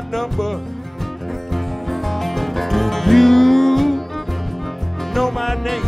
number. Do You know my name.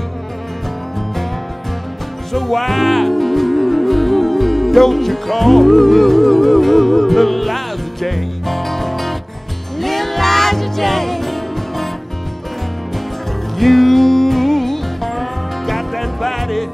So why don't you call little Liza Jane? Little Liza Jane. You got that body.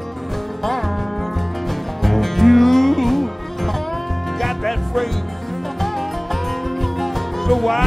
So why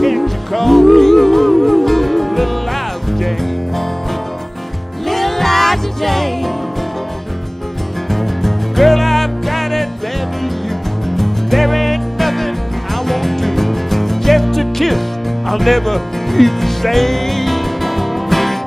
can't you call me little Liza Jane? Little Liza Jane. Girl, I've got it there you. There ain't nothing I won't do. Just a kiss, I'll never be the same.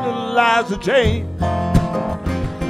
Little Liza Jane.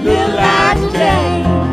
Little Liza Jane.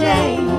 day.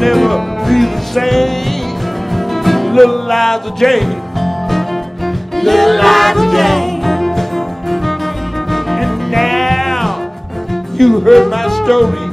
I'll never be the same. Little Liza Jane. Little Liza Jane. And now you heard my story.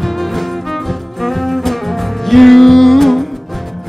You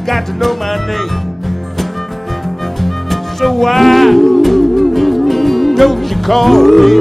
got to know my name. So why don't you call me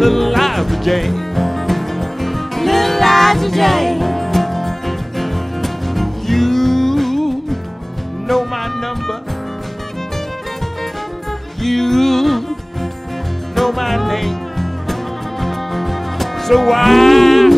Little Liza Jane? Little Liza Jane. My number. You know my name. So why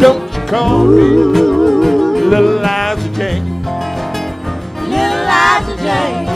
don't you call me Little Liza Jane? Little Liza Jane.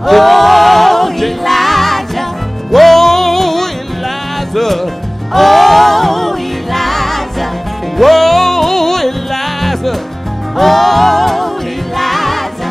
Oh, Eliza. Oh, Eliza. Oh, Eliza. Oh, Eliza. Oh, Eliza.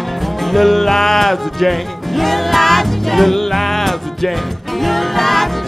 Eliza Jane. Eliza Jane. Eliza Jane.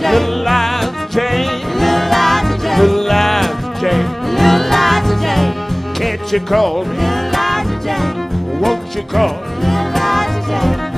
Eliza Jane. Eliza Jane. Eliza Jane. Eliza Jane. Can't you call me? Eliza Jane. Won't you call me? Eliza Jane.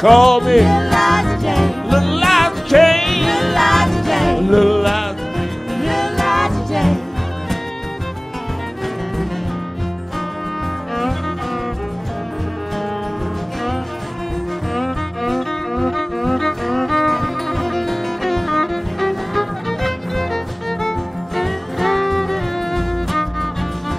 Call me. Little Liza Jane. Little Liza Jane. Little Liza Jane. Little Liza. Little Liza Jane.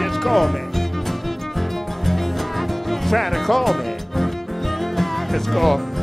Just call me trying to call me. It's called